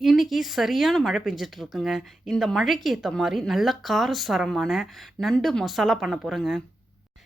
இன்றைக்கி சரியான மழை பெஞ்சிட்டு இருக்குங்க. இந்த மழைக்கு ஏற்ற மாதிரி நல்ல காரசாரமான நண்டு மசாலா பண்ண போகிறேங்க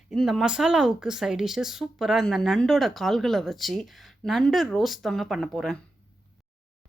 இந்த மசாலாவுக்கு சைட் டிஷ்ஷு இந்த நண்டோட கால்களை வச்சு, நண்டு ரோஸ்ட் தாங்க பண்ண போகிறேன்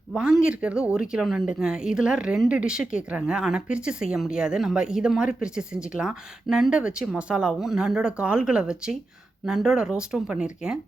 வாங்கியிருக்கிறது ஒரு கிலோ நண்டுங்க. இதில் ரெண்டு டிஷ்ஷு கேட்குறாங்க. ஆனால் பிரித்து செய்ய முடியாது. நம்ம இதை மாதிரி பிரித்து செஞ்சுக்கலாம். நண்டை வச்சு மசாலாவும், நண்டோட கால்களை வச்சு நண்டோட ரோஸ்ட்டும் பண்ணியிருக்கேன்.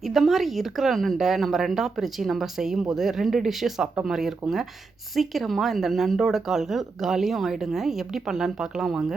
இந்த மாதிரி இருக்கிற நண்டை நம்ம ரெண்டாக பிரித்து நம்ம செய்யும்போது ரெண்டு டிஷ்ஷு சாப்பிட்ட மாதிரி இருக்குங்க. சீக்கிரமாக இந்த நண்டோட கால்கள் காலியும் ஆயிடுங்க. எப்படி பண்ணலான்னு பார்க்கலாம் வாங்க.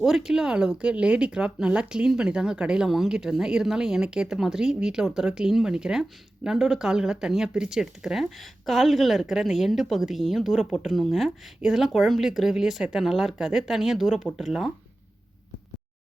ஒரு கிலோ அளவுக்கு லேடி கிராப் நல்லா க்ளீன் பண்ணி தாங்க கடையில் வாங்கிட்டு இருந்தேன் இருந்தாலும் எனக்கு ஏற்ற மாதிரி வீட்டில் ஒருத்தர க்ளீன் பண்ணிக்கிறேன். நண்டோட கால்களை தனியாக பிரித்து எடுத்துக்கிறேன். கால்களில் இருக்கிற இந்த எண்டு பகுதியையும் தூர போட்டுறணுங்க. இதெல்லாம் குழம்புலையும் கிரேவிலையும் சேர்த்தா நல்லா இருக்காது. தனியாக தூர போட்டுடலாம்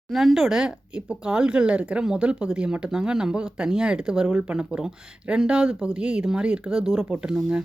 நண்டோட இப்போ கால்களில் இருக்கிற முதல் பகுதியை மட்டும்தாங்க நம்ம தனியாக எடுத்து வறுவல் பண்ண போகிறோம் ரெண்டாவது பகுதியை இது மாதிரி இருக்கிறத தூரம் போட்டுருணுங்க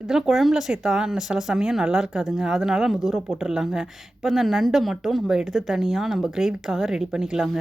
இதெல்லாம் குழம்புல சேர்த்தா சில சமயம் நல்லா இருக்காதுங்க. அதனால் நம்ம தூரம் போட்டுடலாங்க இப்போ இந்த நண்டை மட்டும் நம்ம எடுத்து தனியாக நம்ம கிரேவிக்காக ரெடி பண்ணிக்கலாங்க.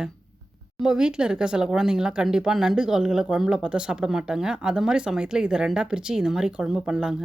நம்ம வீட்டில் இருக்க சில குழந்தைங்களாம் கண்டிப்பாக நண்டு கால்களை குழம்புல பார்த்தா சாப்பிட மாட்டாங்க. அது மாதிரி சமயத்தில் இதை ரெண்டாக பிரித்து இந்த மாதிரி குழம்பு பண்ணலாங்க.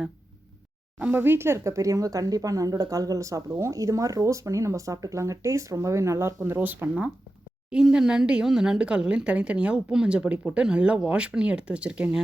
நம்ம வீட்டில் இருக்க பெரியவங்க கண்டிப்பாக நண்டோட கால்களை சாப்பிடுவோம். இது மாதிரி ரோஸ்ட் பண்ணி நம்ம சாப்பிட்டுக்கலாங்க. டேஸ்ட் ரொம்பவே நல்லாயிருக்கும் இந்த ரோஸ்ட் பண்ணால் இந்த நண்டையும், இந்த நண்டு கால்களையும் தனித்தனியாக உப்பு, மஞ்சள் பொடி போட்டு நல்லா வாஷ் பண்ணி எடுத்து வச்சிருக்கேங்க.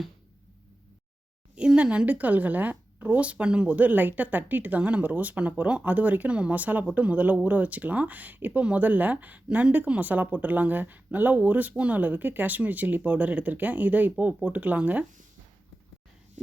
இந்த நண்டு கால்களை ரோஸ்ட் பண்ணும்போது லைட்டாக தட்டிட்டு தாங்க நம்ம ரோஸ்ட் பண்ண போகிறோம் அது வரைக்கும் நம்ம மசாலா போட்டு முதல்ல ஊற வச்சுக்கலாம். இப்போ முதல்ல நண்டுக்கு மசாலா போட்டுடலாங்க நல்லா ஒரு ஸ்பூன் அளவுக்கு காஷ்மீர் சில்லி பவுடர் எடுத்திருக்கேன். இதை இப்போது போட்டுக்கலாங்க.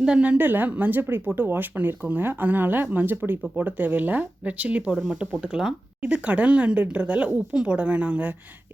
இந்த நண்டில் மஞ்சப்பொடி போட்டு வாஷ் பண்ணியிருக்கோங்க. அதனால் மஞ்சப்பொடி இப்போ போட தேவையில்ல. ரெட் சில்லி பவுடர் மட்டும் போட்டுக்கலாம். இது கடல் நண்டுன்றதால உப்பும் போட வேணாங்க.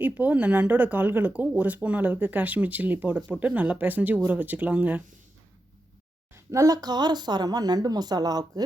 இப்போது இந்த நண்டோட கால்களுக்கும் ஒரு ஸ்பூன் அளவுக்கு காஷ்மீர் சில்லி பவுடர் போட்டு நல்லா பிசைஞ்சு ஊற வச்சுக்கலாங்க. நல்லா காரசாரமாக நண்டு மசாலாவுக்கு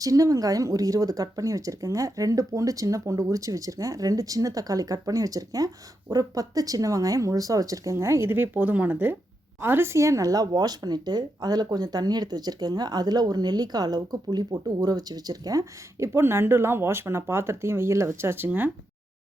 சின்ன வெங்காயம் ஒரு 20 கட் பண்ணி வச்சுருக்கேங்க ரெண்டு பூண்டு சின்ன பூண்டு உரித்து வச்சுருக்கேன் ரெண்டு சின்ன தக்காளி கட் பண்ணி வச்சுருக்கேன் ஒரு 10 சின்ன வெங்காயம் முழுசாக வச்சுருக்கேங்க இதுவே போதுமானது. அரிசியை நல்லா வாஷ் பண்ணிவிட்டு அதில் கொஞ்சம் தண்ணி எடுத்து வச்சுருக்கேங்க அதில் ஒரு நெல்லிக்காய் அளவுக்கு புளி போட்டு ஊற வச்சு வச்சுருக்கேன் இப்போ நண்டுலாம் வாஷ் பண்ண பாத்திரத்தையும் வெயிலில் வச்சாச்சுங்க.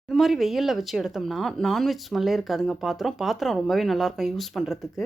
இது மாதிரி வெயிலில் வச்சு எடுத்தோம்னா, நான்வெஜ் ஸ்மெல்லே இருக்காதுங்க பாத்திரம். பாத்திரம் ரொம்பவே நல்லாயிருக்கும் யூஸ் பண்ணுறதுக்கு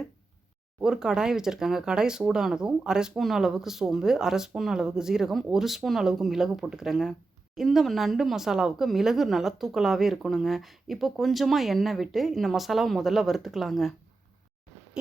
ஒரு கடாய் வச்சுருக்காங்க கடாய் சூடானதும் அரை ஸ்பூன் அளவுக்கு சோம்பு, அரை ஸ்பூன் அளவுக்கு ஜீரகம், ஒரு ஸ்பூன் அளவுக்கு மிளகு போட்டுக்கிறேங்க. இந்த நண்டு மசாலாவுக்கு மிளகு நல்லா தூக்கலாகவே இருக்கணுங்க. இப்போ கொஞ்சமாக எண்ணெய் விட்டு இந்த மசாலாவை முதல்ல வறுத்துக்கலாங்க.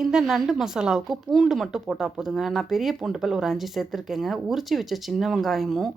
இந்த நண்டு மசாலாவுக்கு பூண்டு மட்டும் போட்டால் போதுங்க. நான் பெரிய பூண்டு பல் ஒரு அஞ்சு சேர்த்துருக்கேங்க. உரிச்சு வச்ச சின்ன வெங்காயமும்,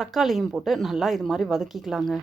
தக்காளியும் போட்டு நல்லா இது மாதிரி வதக்கிக்கலாங்க.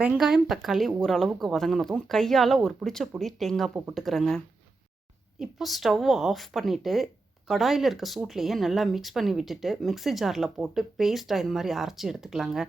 வெங்காயம், தக்காளி ஓரளவுக்கு வதங்கினதும் கையால் ஒரு பிடிச்ச புடி தேங்காய் பூ போட்டுக்கிறேங்க. இப்போ ஸ்டவ்வை ஆஃப் பண்ணிவிட்டு கடாயில் இருக்க சூட்லேயே நல்லா மிக்ஸ் பண்ணி விட்டுட்டு, மிக்ஸி ஜாரில் போட்டு பேஸ்ட்டாக இது மாதிரி அரைச்சி எடுத்துக்கலாங்க.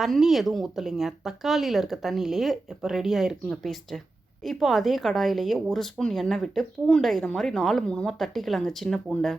தண்ணி எதுவும் ஊற்றலைங்க தக்காளியில் இருக்க தண்ணியிலேயே இப்போ ரெடி ஆகிருக்குங்க பேஸ்ட்டு. இப்போ அதே கடாயிலேயே ஒரு ஸ்பூன் எண்ணெய் விட்டு பூண்டை இதை மாதிரி நாலு மூணுமாக தட்டிக்கலாங்க சின்ன பூண்டை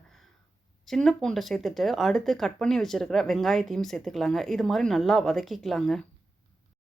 சின்ன பூண்டை சேர்த்துட்டு, அடுத்து கட் பண்ணி வச்சுருக்கிற வெங்காயத்தையும் சேர்த்துக்கலாங்க. இது மாதிரி நல்லா வதக்கிக்கலாங்க.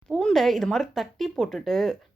பூண்டை இது மாதிரி தட்டி போட்டுட்டு,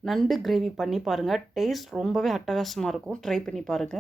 நண்டு கிரேவி பண்ணி பாருங்கள் டேஸ்ட் ரொம்பவே அட்டகாசமாக இருக்கும். ட்ரை பண்ணி பாருங்க.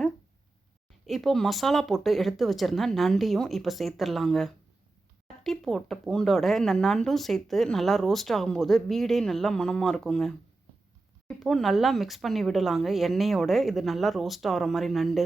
இப்போ மசாலா போட்டு எடுத்து வச்சிருந்த நண்டையும் இப்போ சேர்த்துடலாங்க தட்டி போட்ட பூண்டோட இந்த நண்டும் சேர்த்து நல்லா ரோஸ்ட் ஆகும்போது வீடே நல்லா மனமாக இருக்குங்க. இப்போது நல்லா மிக்ஸ் பண்ணி விடலாங்க எண்ணெயோட. இது நல்லா ரோஸ்ட் ஆகிற மாதிரி நண்டு.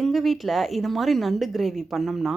எங்கள் வீட்டில் இது மாதிரி நண்டு கிரேவி பண்ணோம்னா,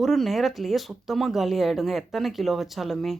ஒரு நேரத்துலேயே சுத்தமாக காலி ஆகிடுங்க எத்தனை கிலோ வச்சாலுமே.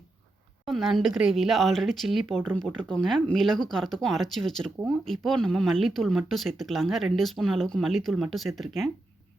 நண்டு கிரேவியில் ஆல்ரெடி சில்லி பவுடரும் போட்டிருக்கோங்க. மிளகு காரத்துக்கும் அரைச்சி வச்சுருக்கோம் இப்போது நம்ம மல்லித்தூள் மட்டும் சேர்த்துக்கலாங்க. ரெண்டு ஸ்பூன் அளவுக்கு மல்லித்தூள் மட்டும் சேர்த்துருக்கேன்.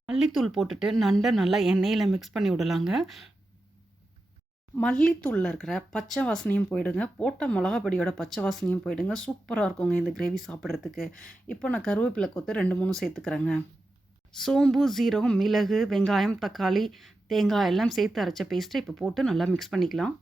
மல்லித்தூள் போட்டுட்டு நண்டை நல்லா எண்ணெயில் மிக்ஸ் பண்ணி விடலாங்க. மல்லித்தூளில் இருக்கிற பச்சை வாசனையும் போயிடுங்க. போட்ட மிளகா பொடியோட பச்சை வாசனையும் போயிடுங்க. சூப்பராக இருக்குங்க இந்த கிரேவி சாப்பிட்றதுக்கு இப்போ நான் கருவேப்பிலை கொத்து 2, 3 சேர்த்துக்கிறேங்க. சோம்பு, ஜீரகம், மிளகு, வெங்காயம், தக்காளி, தேங்காய் எல்லாம் சேர்த்து அரைச்ச பேஸ்ட்டை இப்போ போட்டு நல்லா மிக்ஸ் பண்ணிக்கலாம்.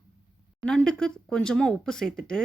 நண்டுக்கு கொஞ்சமாக உப்பு சேர்த்துட்டு,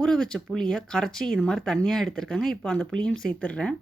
ஊற வச்ச புளியை கரைச்சி இது மாதிரி தண்ணியாக எடுத்துருக்கேங்க. இப்போ அந்த புளியும் சேர்த்துடுறேன்.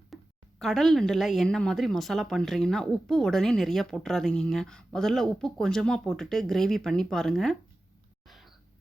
கடல் நண்டில் என்ன மாதிரி மசாலா பண்ணுறீங்கன்னா உப்பு உடனே நிறைய போட்டுறாதீங்க முதல்ல உப்பு கொஞ்சமாக போட்டுட்டு கிரேவி பண்ணி பாருங்க.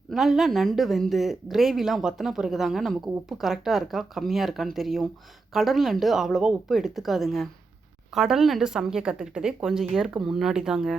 நல்லா நண்டு வெந்து கிரேவிலாம் வத்தின பிறகு தாங்க நமக்கு உப்பு கரெக்டாக இருக்கா, கம்மியாக இருக்கான்னு தெரியும். கடல் நண்டு அவ்வளோவா உப்பு எடுத்துக்காதுங்க. கடல் நண்டு சமைக்க கற்றுக்கிட்டதே கொஞ்சம் இயற்கை முன்னாடி தாங்க.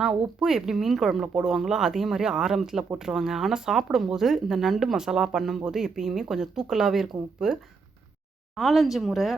நான் உப்பு எப்படி மீன் குழம்புல போடுவாங்களோ, அதே மாதிரி ஆரம்பத்தில் போட்டுருவாங்க ஆனால் சாப்பிடும்போது இந்த நண்டு மசாலா பண்ணும்போது எப்பயுமே கொஞ்சம் தூக்கலாகவே இருக்கும் உப்பு. 4, 5 முறை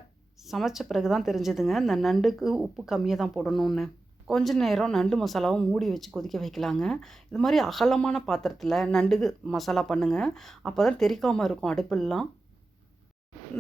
சமைச்ச பிறகு தான் தெரிஞ்சதுங்க. இந்த நண்டுக்கு உப்பு கம்மியாக தான் போடணும்னு. கொஞ்ச நேரம் நண்டு மசாலாவும் மூடி வச்சு கொதிக்க வைக்கலாங்க. இது மாதிரி அகலமான பாத்திரத்தில் நண்டு மசாலா பண்ணுங்கள் அப்போ தான் தெரிக்காமல் இருக்கும் அடுப்பெல்லாம்.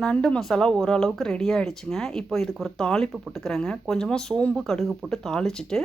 நண்டு மசாலா ஓரளவுக்கு ரெடி ஆகிடுச்சுங்க இப்போ இதுக்கு ஒரு தாளிப்பு போட்டுக்கிறேங்க. கொஞ்சமாக சோம்பு கடுகு போட்டு தாளிச்சிட்டு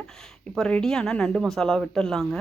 இப்போ ரெடியான நண்டு மசாலா விட்டுடலாங்க.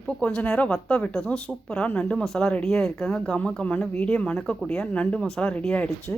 இப்போ கொஞ்ச நேரம் வத்த விட்டதும் சூப்பராக நண்டு மசாலா ரெடியாக இருக்குங்க கம கம்மன்னு வீடியோ மணக்கக்கூடிய நண்டு மசாலா ரெடி ஆகிடுச்சு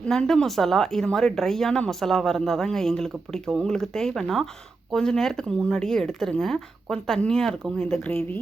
நண்டு மசாலா இது மாதிரி ட்ரையான மசாலாவாக இருந்தால் தாங்க எங்களுக்கு பிடிக்கும். உங்களுக்கு தேவைன்னா கொஞ்சம் நேரத்துக்கு முன்னாடியே எடுத்துருங்க. கொஞ்சம் தண்ணியாக இருக்குங்க இந்த கிரேவி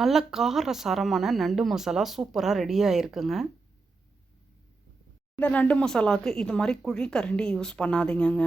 நல்ல கார சாரமான நண்டு மசாலா சூப்பராக ரெடியாக இருக்குங்க இந்த நண்டு மசாலாவுக்கு இது மாதிரி குழி கரண்டி யூஸ் பண்ணாதீங்கங்க.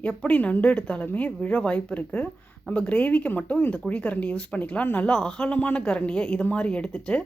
எப்படி நண்டு எடுத்தாலுமே விழ வாய்ப்பு இருக்குது நம்ம கிரேவிக்கு மட்டும் இந்த குழிக்கரண்டி யூஸ் பண்ணிக்கலாம். நல்லா அகலமான கரண்டியை இது மாதிரி எடுத்துட்டு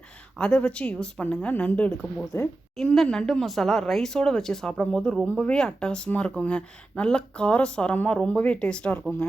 அதை வச்சு யூஸ் பண்ணுங்கள் நண்டு எடுக்கும்போது இந்த நண்டு மசாலா ரைஸோடு வச்சு சாப்பிடும்போது ரொம்பவே அட்டகாசமாக இருக்குங்க. நல்ல காரசாரமாக ரொம்பவே டேஸ்ட்டாக இருக்குங்க.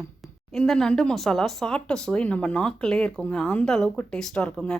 இந்த நண்டு மசாலா சாப்பிட்ட சுவை நம்ம நாக்கிலே இருக்குங்க. அந்த அளவுக்கு டேஸ்ட்டாக இருக்குங்க.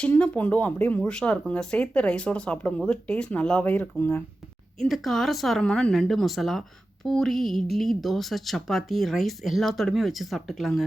சின்ன பூண்டும் அப்படியே முழுசாக இருக்குங்க. சேர்த்து ரைஸோடு சாப்பிடும்போது டேஸ்ட் நல்லாவே இருக்குங்க. இந்த காரசாரமான நண்டு மசாலா பூரி இட்லி தோசை சப்பாத்தி ரைஸ் எல்லாத்தோடையுமே வச்சு சாப்பிட்டுக்கலாங்க.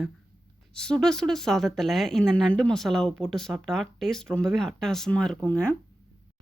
சுட சுட சாதத்தில் இந்த நண்டு மசாலாவை போட்டு சாப்பிட்டா டேஸ்ட் ரொம்பவே அட்டகாசமாக இருக்குங்க.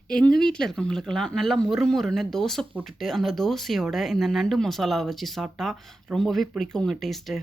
எங்கள் வீட்டில் இருக்கவங்களுக்கெல்லாம் நல்லா மொறு மொறுன்னு தோசை போட்டுட்டு அந்த தோசையோட இந்த நண்டு மசாலாவை வச்சு சாப்பிட்டா ரொம்பவே பிடிக்குங்க டேஸ்ட்டு.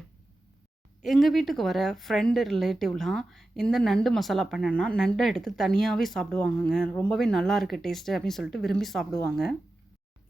எங்கள் வீட்டுக்கு வர ஃப்ரெண்டு ரிலேட்டிவ்லாம் இந்த நண்டு மசாலா பண்ணேன்னா நண்டை எடுத்து தனியாகவே சாப்பிடுவாங்கங்க. ரொம்பவே நல்லா இருக்குது டேஸ்ட்டு அப்படின்னு சொல்லிட்டு விரும்பி சாப்பிடுவாங்க.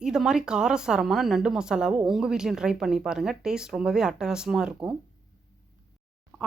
இது மாதிரி காரசாரமான நண்டு மசாலாவை உங்கள் வீட்லேயும் ட்ரை பண்ணி பாருங்கள் டேஸ்ட் ரொம்பவே அட்டகாசமாக இருக்கும்.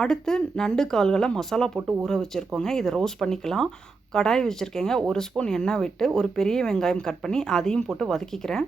அடுத்து நண்டு கால்களை மசாலா போட்டு ஊற வச்சுருக்கோங்க. இதை ரோஸ்ட் பண்ணிக்கலாம். கடாய் வச்சுருக்கேங்க. ஒரு ஸ்பூன் எண்ணெய் விட்டு ஒரு பெரிய வெங்காயம் கட் பண்ணி அதையும் போட்டு வதக்கிக்கிறேன்.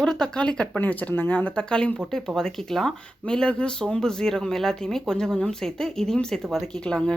ஒரு தக்காளி கட் பண்ணி வச்சுருந்தேங்க. அந்த தக்காளியும் போட்டு இப்போ வதக்கிக்கலாம். மிளகு சோம்பு ஜீரகம் எல்லாத்தையுமே கொஞ்சம் கொஞ்சம் சேர்த்து இதையும் சேர்த்து வதக்கிக்கலாங்க.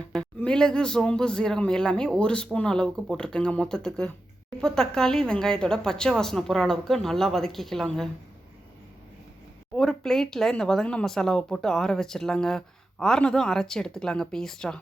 மிளகு சோம்பு ஜீரகம் எல்லாமே ஒரு ஸ்பூன் அளவுக்கு போட்டிருக்கேங்க மொத்தத்துக்கு. இப்போ தக்காளி வெங்காயத்தோட பச்சை வாசனை போகிற அளவுக்கு நல்லா வதக்கிக்கலாங்க. ஒரு பிளேட்டில் இந்த வதங்கின மசாலாவை போட்டு ஆற வச்சிடலாங்க. ஆறுனதும் அரைச்சி எடுத்துக்கலாங்க பேஸ்ட்டாக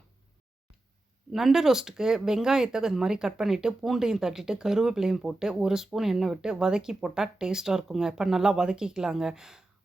நண்டு ரோஸ்ட்டுக்கு வெங்காயத்தை இந்த மாதிரி கட் பண்ணிவிட்டு பூண்டையும் தட்டிட்டு கருவேப்பிலையும் போட்டு ஒரு ஸ்பூன் எண்ணெய் விட்டு வதக்கி போட்டால் டேஸ்ட்டாக இருக்குங்க. இப்போ நல்லா வதக்கிக்கலாங்க.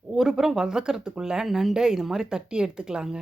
ஒரு புறம் வதக்கிறதுக்குள்ளே நண்டை இது மாதிரி தட்டி எடுத்துக்கலாங்க.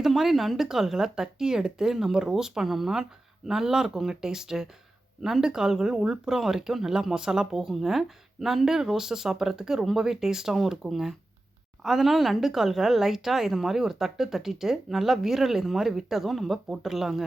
இது மாதிரி நண்டு கால்களை தட்டி எடுத்து நம்ம ரோஸ்ட் பண்ணோம்னா நல்லா இருக்குங்க டேஸ்ட்டு நண்டு கால்கள் உள்புறம் வரைக்கும் நல்லா மசாலா போகுங்க. நண்டு ரோஸ்ட்டு சாப்பிட்றதுக்கு ரொம்பவே டேஸ்ட்டாகவும் இருக்குங்க. அதனால் நண்டு கால்களை லைட்டாக இது மாதிரி ஒரு தட்டு தட்டிட்டு நல்லா வீரல் இது மாதிரி விட்டதும் நம்ம போட்டுடலாங்க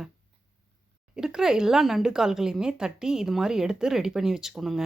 இருக்கிற எல்லா நண்டு கால்களையுமே தட்டி இது மாதிரி எடுத்து ரெடி பண்ணி வச்சுக்கணுங்க.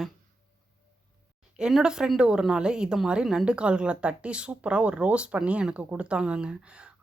என்னோடய ஃப்ரெண்டு ஒரு நாள் இது மாதிரி நண்டு கால்களை தட்டி சூப்பராக ஒரு ரோஸ் பண்ணி எனக்கு கொடுத்தாங்கங்க.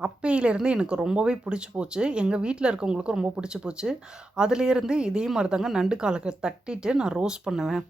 அப்பையிலேருந்து எனக்கு ரொம்பவே பிடிச்சி போச்சு. எங்கள் வீட்டில் இருக்கவங்களுக்கும் ரொம்ப பிடிச்சி போச்சு. அதுலேருந்து இதே மாதிரி தாங்க நண்டு காலுக்கு தட்டிட்டு நான் ரோஸ்ட் பண்ணுவேன்.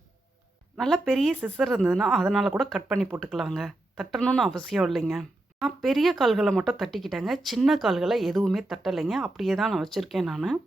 நல்லா பெரிய சிசர் இருந்ததுன்னா அதனால் கூட கட் பண்ணி போட்டுக்கலாங்க. தட்டணும்னு அவசியம் இல்லைங்க. நான் பெரிய கால்களை மட்டும் தட்டிக்கிட்டேங்க. சின்ன கால்களை எதுவுமே தட்டலைங்க. அப்படியே தான் நான் வச்சுருக்கேன் நான்.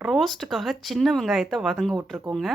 ரோஸ்ட்டுக்காக சின்ன வெங்காயத்தை வதங்க விட்ருக்கோங்க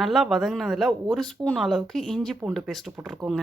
நல்லா வதங்கினதில் ஒரு ஸ்பூன் அளவுக்கு இஞ்சி பூண்டு பேஸ்ட்டு போட்டிருக்கோங்க.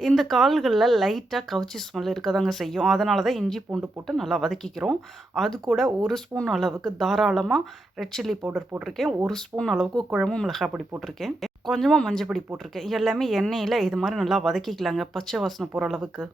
இந்த கால்களில் லைட்டாக கவுச்சி ஸ்மெல் இருக்க தாங்க செய்யும். அதனால தான் இஞ்சி பூண்டு போட்டு நல்லா வதக்கிக்கிறோம். அது கூட ஒரு ஸ்பூன் அளவுக்கு தாராளமாக ரெட் சில்லி பவுடர் போட்டிருக்கேன். ஒரு ஸ்பூன் அளவுக்கு குழம்பு மிளகாய் பொடி போட்டிருக்கேன். கொஞ்சமாக மஞ்சள் பொடி போட்டிருக்கேன். எல்லாமே எண்ணெயில் இது மாதிரி நல்லா வதக்கிக்கலாங்க பச்சை வாசனை போகிற அளவுக்கு.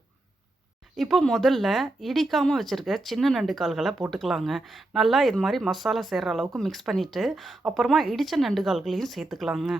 இப்போ முதல்ல இடிக்காமல் வச்சுருக்க சின்ன நண்டு கால்களை போட்டுக்கலாங்க. நல்லா இது மாதிரி மசாலா சேர்கிற அளவுக்கு மிக்ஸ் பண்ணிவிட்டு அப்புறமா இடித்த நண்டு கால்களையும் சேர்த்துக்கலாங்க.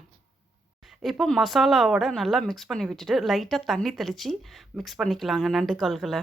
இப்போ மசாலாவோட நல்லா மிக்ஸ் பண்ணி விட்டுட்டு லைட்டாக தண்ணி தெளித்து மிக்ஸ் பண்ணிக்கலாங்க நண்டு கால்களை.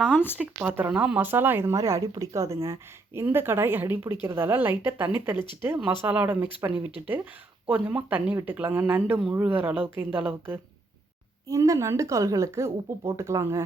நான்ஸ்டிக் பாத்திரம்னா மசாலா இது மாதிரி அடி பிடிக்காதுங்க. இந்த கடாய் அடி பிடிக்கிறதால லைட்டாக தண்ணி தெளிச்சிட்டு மசாலாவோட மிக்ஸ் பண்ணி விட்டுட்டு கொஞ்சமாக தண்ணி விட்டுக்கலாங்க. நண்டு முழுகிற அளவுக்கு இந்த அளவுக்கு. இந்த நண்டு கால்களுக்கு உப்பு போட்டுக்கலாங்க.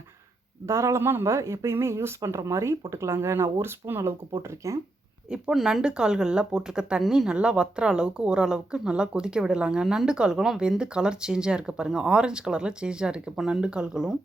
தாராளமாக நம்ம எப்பயுமே யூஸ் பண்ணுற மாதிரி போட்டுக்கலாங்க. நான் ஒரு ஸ்பூன் அளவுக்கு போட்டிருக்கேன். இப்போ நண்டு கால்களில் போட்டிருக்க தண்ணி நல்லா வத்துற அளவுக்கு ஓரளவுக்கு நல்லா கொதிக்க விடலாங்க. நண்டு கால்களும் வெந்து கலர் சேஞ்சாக இருக்குது பாருங்கள் ஆரஞ்சு கலரில் சேஞ்சாக இருக்குது இப்போ நண்டு கால்களும்.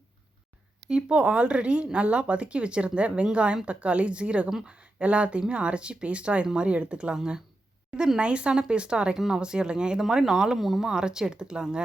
இப்போது ஆல்ரெடி நல்லா வதக்கி வச்சுருந்த வெங்காயம் தக்காளி ஜீரகம் எல்லாத்தையுமே அரைச்சி பேஸ்ட்டாக இது மாதிரி எடுத்துக்கலாங்க. இது நைஸான பேஸ்ட்டாக அரைக்கணும்னு அவசியம் இல்லைங்க. இது மாதிரி நாலு மூணுமா அரைச்சி எடுத்துக்கலாங்க.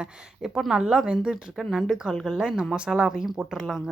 இப்போ நல்லா வெந்துட்டுருக்க நண்டு கால்களில் இந்த மசாலாவையும் போட்டுடலாங்க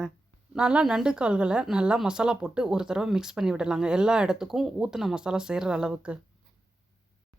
நல்லா நண்டு கால்களை நல்லா மசாலா போட்டு ஒரு தடவை மிக்ஸ் பண்ணி விடலாங்க. எல்லா இடத்துக்கும் ஊற்றின மசாலா செய்கிற அளவுக்கு.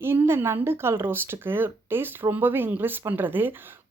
இந்த நண்டு கால் ரோஸ்ட்டுக்கு டேஸ்ட் ரொம்பவே இன்க்ரீஸ் பண்ணுறது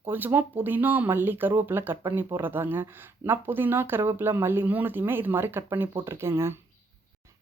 கொஞ்சமாக புதினா மல்லி கருவேப்பிலை கட் பண்ணி போடுறதாங்க. நான் புதினா கருவேப்பிலை மல்லி மூணுத்தையுமே இது மாதிரி கட் பண்ணி போட்டிருக்கேங்க.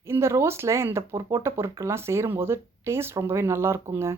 இந்த ரோஸ்ட்டில் இந்த பொ போட்ட பொருட்கள்லாம் சேரும்போது டேஸ்ட் ரொம்பவே நல்லா இருக்குங்க.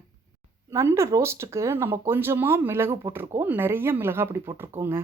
நண்டு ரோஸ்ட்டுக்கு நம்ம கொஞ்சமாக மிளகு போட்டிருக்கோம். நிறைய மிளகா அப்படி போட்டிருக்கோங்க.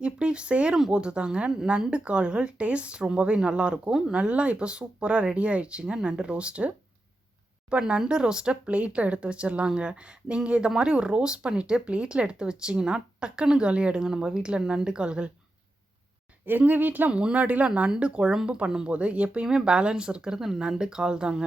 இப்படி சேரும்போது தாங்க நண்டு கால்கள் டேஸ்ட் ரொம்பவே நல்லாயிருக்கும் நல்லா இப்போ சூப்பராக ரெடி ஆயிடுச்சுங்க நண்டு ரோஸ்ட்டு இப்போ நண்டு ரோஸ்ட்டை பிளேட்டில் எடுத்து வச்சிடலாங்க. நீங்கள் இதை மாதிரி ஒரு ரோஸ்ட் பண்ணிவிட்டு பிளேட்டில் எடுத்து வச்சிங்கன்னா டக்குன்னு காலியாயிடுங்க நம்ம வீட்டில் நண்டு கால்கள். எங்கள் வீட்டில் முன்னாடிலாம் நண்டு குழம்பு பண்ணும்போது எப்பயுமே பேலன்ஸ் இருக்கிறது நண்டு கால் தாங்க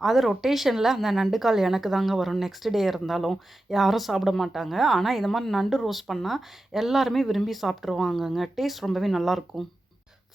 அது ரொட்டேஷனில் அந்த நண்டு கால் எனக்கு தாங்க வரும். நெக்ஸ்ட் டே இருந்தாலும் யாரும் சாப்பிட மாட்டாங்க. ஆனால் இந்த மாதிரி நண்டு ரோஸ்ட் பண்ணால் எல்லாருமே விரும்பி சாப்பிட்ருவாங்கங்க டேஸ்ட் ரொம்பவே நல்லாயிருக்கும்.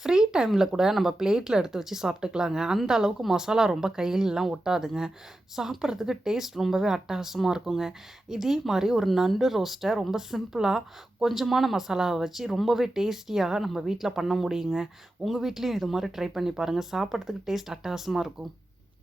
ஃப்ரீ டைமில் கூட நம்ம பிளேட்டில் எடுத்து வச்சு சாப்பிட்டுக்கலாங்க. அந்த அளவுக்கு மசாலா ரொம்ப கையிலலாம் ஒட்டாதுங்க. சாப்பிட்றதுக்கு டேஸ்ட் ரொம்பவே அட்டகாசமாக இருக்குங்க. இதே மாதிரி ஒரு நண்டு ரோஸ்ட்டை ரொம்ப சிம்பிளாக கொஞ்சமான மசாலாவை வச்சு ரொம்பவே டேஸ்டியாக நம்ம வீட்டில் பண்ண முடியுங்க. உங்கள் வீட்லேயும் இது மாதிரி ட்ரை பண்ணி பாருங்கள் சாப்பிட்றதுக்கு டேஸ்ட் அட்டகாசமாக இருக்கும்.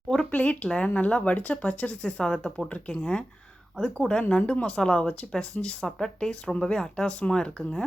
ஒரு பிளேட்டில் நல்லா வடித்த பச்சரிசி சாதத்தை போட்டிருக்கேங்க. அது கூட நண்டு மசாலாவை வச்சு பிசைஞ்சு சாப்பிட்டா டேஸ்ட் ரொம்பவே அட்டகாசமாக இருக்குங்க.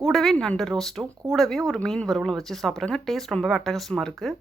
கூடவே நண்டு ரோஸ்ட்டும் கூடவே ஒரு மீன் வறுவலும் வச்சு சாப்பிட்றங்க டேஸ்ட் ரொம்பவே அட்டகாசமாக இருக்குது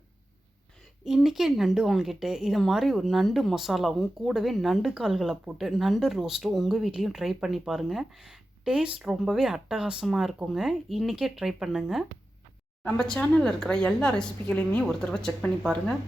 இன்றைக்கே நண்டு வாங்கிட்டு இது மாதிரி ஒரு நண்டு மசாலாவும் கூடவே நண்டு கால்களை போட்டு நண்டு ரோஸ்ட்டும் உங்கள் வீட்லேயும் ட்ரை பண்ணி பாருங்கள் டேஸ்ட் ரொம்பவே அட்டகாசமாக இருக்குங்க. இன்றைக்கே ட்ரை பண்ணுங்கள் நம்ம சேனலில் இருக்கிற எல்லா ரெசிபிகளையுமே ஒரு தடவை செக் பண்ணி பாருங்கள்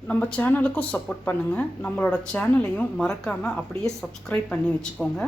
நம்ம சேனலுக்கும் சப்போர்ட் பண்ணுங்கள் நம்மளோட சேனலையும் மறக்காமல் அப்படியே சப்ஸ்கிரைப் பண்ணி வச்சுக்கோங்க.